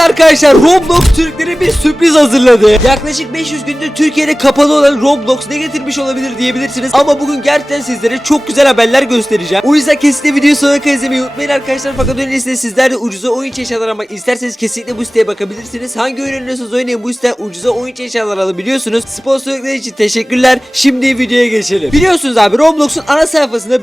arkadaşlar Roblox Türklere bir sürpriz hazırladı. Yaklaşık 500 gündür Türkiye'de kapalı olan Roblox ne getirmiş olabilir diyebilirsiniz. Ama bugün gerçekten sizlere çok güzel haberler göstereceğim. O yüzden kesinlikle videoyu sonuna kadar izlemeyi unutmayın arkadaşlar. Fakat öncesinde sizler de ucuza oyun eşyalar almak isterseniz kesinlikle bu siteye bakabilirsiniz. Hangi oyun oynuyorsanız oynayın bu site ucuza oyun eşyalar alabiliyorsunuz. Sponsorluklar için teşekkürler. Şimdi videoya geçelim. Biliyorsunuz abi Roblox'un ana sayfasında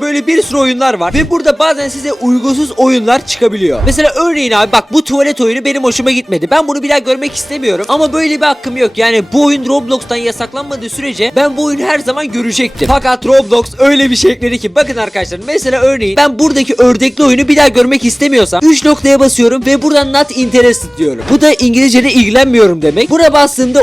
böyle bir sürü oyunlar var. Ve burada bazen size uygunsuz oyunlar çıkabiliyor. Mesela örneğin abi bak bu tuvalet oyunu benim hoşuma gitmedi. Ben bunu bir daha görmek istemiyorum. Ama böyle bir hakkım yok. Yani bu oyun Roblox'tan yasaklanmadığı sürece ben bu oyunu her zaman görecektim. Fakat Roblox öyle bir şey ekledi ki bakın arkadaşlar mesela örneğin ben buradaki ördekli oyunu bir daha görmek istemiyorsam 3 noktaya basıyorum ve buradan not interested diyorum. Bu da İngilizce'de ilgilenmiyorum demek. Buraya bastığımda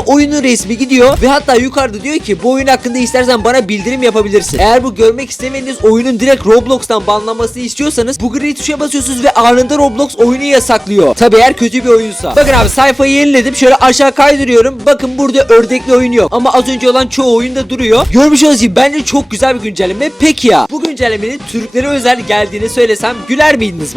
oyunun resmi gidiyor ve hatta yukarıda diyor ki bu oyun hakkında istersen bana bildirim yapabilirsin. Eğer bu görmek istemediğiniz oyunun direkt Roblox'tan banlanmasını istiyorsanız bu gri tuşa basıyorsunuz ve anında Roblox oyunu yasaklıyor. Tabi eğer kötü bir oyunsa. Bakın abi sayfayı yeniledim. Şöyle aşağı kaydırıyorum. Bakın burada ördekli oyun yok. Ama az önce olan çoğu oyunda duruyor. Görmüş olduğunuz gibi bence çok güzel bir güncelleme. Peki ya bu güncellemenin Türklere özel geldiğini söylesem güler miydiniz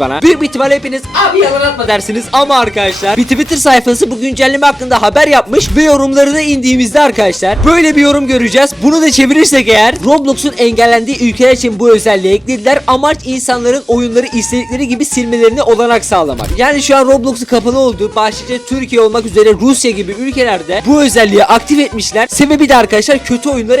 bana? Bir ihtimal hepiniz abi yalan atma dersiniz ama arkadaşlar bir Twitter sayfası bu güncelleme hakkında haber yapmış ve yorumlarına indiğimizde arkadaşlar böyle bir yorum göreceğiz. Bunu da çevirirsek eğer Roblox'un engellendiği ülkeler için bu özelliği eklediler. Amaç insanların oyunları istedikleri gibi silmelerini olanak sağlamak. Yani şu an Roblox'un kapalı olduğu başlıca Türkiye olmak üzere Rusya gibi ülkelerde bu özelliği aktif etmişler. Sebebi de arkadaşlar kötü oyunları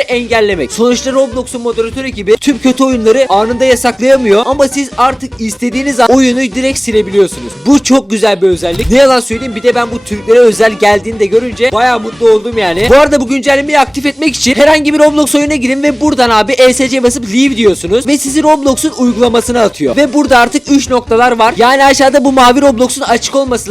engellemek. Sonuçta Roblox'un moderatör ekibi tüm kötü oyunları anında yasaklayamıyor ama siz artık istediğiniz an oyunu direkt silebiliyorsunuz. Bu çok güzel bir özellik. Ne yalan söyleyeyim bir de ben bu Türklere özel geldiğini de görünce bayağı mutlu oldum yani. Bu arada bu güncellemeyi aktif etmek için herhangi bir Roblox oyuna girin ve buradan abi ESC basıp leave diyorsunuz ve sizi Roblox'un uygulamasına atıyor. Ve burada artık 3 noktalar var. Yani aşağıda bu mavi Roblox'un açık olması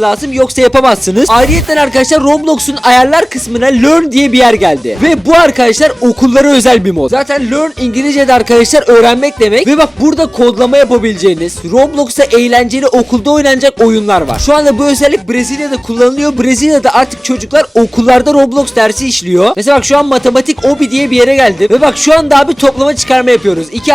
lazım yoksa yapamazsınız. Ayrıca arkadaşlar Roblox'un ayarlar kısmına learn diye bir yer geldi. Ve bu arkadaşlar okullara özel bir mod. Zaten learn İngilizce'de arkadaşlar öğrenmek demek. Ve bak burada kodlama yapabileceğiniz Roblox'ta eğlenceli okulda oynanacak oyunlar var. Şu anda bu özellik Brezilya'da kullanılıyor. Brezilya'da artık çocuklar okullarda Roblox dersi işliyor. Mesela bak şu an matematik obi diye bir yere geldim. Ve bak şu anda abi toplama çıkarma yapıyoruz. 2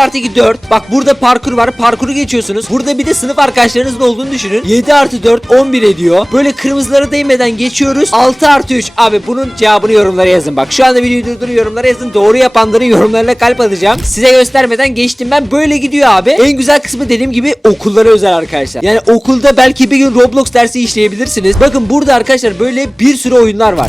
artı 2 4. Bak burada parkur var. Parkuru geçiyorsunuz. Burada bir de sınıf arkadaşlarınızın olduğunu düşünün. 7 artı 4 11 ediyor. Böyle kırmızılara değmeden geçiyoruz. 6 artı 3. Abi bunun cevabını yorumlara yazın. Bak şu anda videoyu durdur yorumlara yazın. Doğru yapanların yorumlarına kalp atacağım. Size göstermeden geçtim ben. Böyle gidiyor abi. En güzel kısmı dediğim gibi okullara özel arkadaşlar. Yani okulda belki bir gün Roblox dersi işleyebilirsiniz. Bakın burada arkadaşlar böyle bir sürü oyunlar var.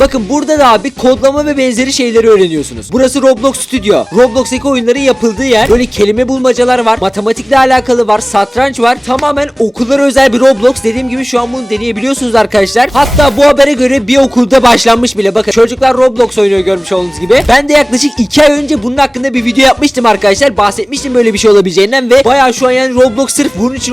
Bakın burada da abi kodlama ve benzeri şeyleri öğreniyorsunuz. Burası Roblox Studio. Roblox'taki oyunların yapıldığı yer. Böyle kelime bulmacalar var. Matematikle alakalı var. Satranç var. Tamamen okullara özel bir Roblox. Dediğim gibi şu an bunu deneyebiliyorsunuz arkadaşlar. Hatta bu habere göre bir okulda başlanmış bile. Bakın çocuklar Roblox oynuyor görmüş olduğunuz gibi. Ben de yaklaşık 2 ay önce bunun hakkında bir video yapmıştım arkadaşlar. Bahsetmiştim böyle bir şey olabileceğinden ve bayağı şu an yani Roblox sırf bunun için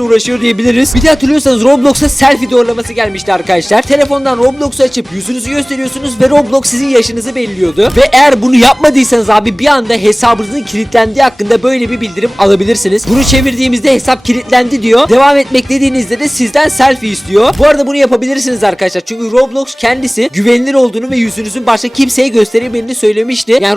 uğraşıyor diyebiliriz. Bir de hatırlıyorsanız Roblox'a selfie doğrulaması gelmişti arkadaşlar. Telefondan Roblox'u açıp yüzünüzü gösteriyorsunuz ve Roblox sizin yaşınızı belirliyordu. Ve eğer bunu yapmadıysanız abi bir anda hesabınızın kilitlendiği hakkında böyle bir bildirim alabilirsiniz. Bunu çevirdiğimizde hesap kilitlendi diyor. Devam etmek dediğinizde de sizden selfie istiyor. Bu arada bunu yapabilirsiniz arkadaşlar. Çünkü Roblox kendisi güvenilir olduğunu ve yüzünüzün başka kimseye gösteremediğini söylemişti. Yani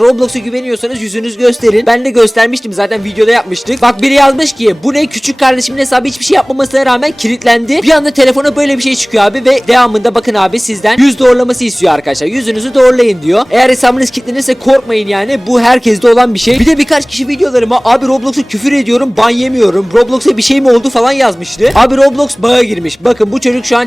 Roblox'a güveniyorsanız yüzünüzü gösterin. Ben de göstermiştim zaten videoda yapmıştık. Bak biri yazmış ki bu ne küçük kardeşimin hesabı hiçbir şey yapmamasına rağmen kilitlendi. Bir anda telefona böyle bir şey çıkıyor abi ve devamında bakın abi sizden yüz doğrulaması istiyor arkadaşlar. Yüzünüzü doğrulayın diyor. Eğer hesabınız kilitlenirse korkmayın yani. Bu herkeste olan bir şey. Bir de birkaç kişi videolarıma abi Roblox'a küfür ediyorum ban yemiyorum. Roblox'a bir şey mi oldu falan yazmıştı. Abi Roblox bağa girmiş. Bakın bu çocuk şu an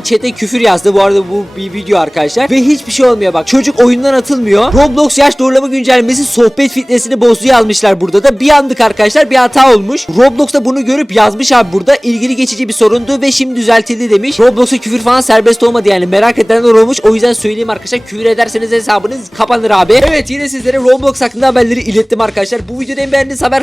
chat'e küfür yazdı. Bu arada bu bir video arkadaşlar. Ve hiçbir şey olmuyor bak. Çocuk oyundan atılmıyor. Roblox yaş doğrulama güncellemesi sohbet fitnesini bozdu yazmışlar burada da. Bir andık arkadaşlar bir hata olmuş. Roblox'ta bunu görüp yazmış abi burada. ilgili geçici bir sorundu ve şimdi düzeltildi demiş. Roblox'a küfür falan serbest olmadı yani. Merak edenler olmuş. O yüzden söyleyeyim arkadaşlar. Küfür ederseniz hesabınız kapanır abi. Evet yine sizlere Roblox hakkında haberleri ilettim arkadaşlar. Bu videoda en beğendiğiniz haber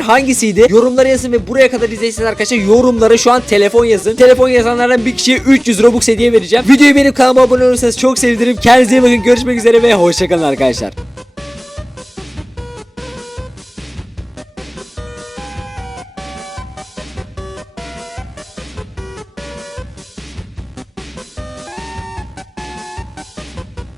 hangisiydi? Yorumlara yazın ve buraya kadar izleyseniz arkadaşlar yorumlara şu an telefon yazın. Telefon yazanlardan bir kişiye 300 Robux hediye vereceğim. Videoyu benim kanalıma abone olursanız çok sevinirim. Kendinize iyi bakın. Görüşmek üzere ve hoşçakalın arkadaşlar.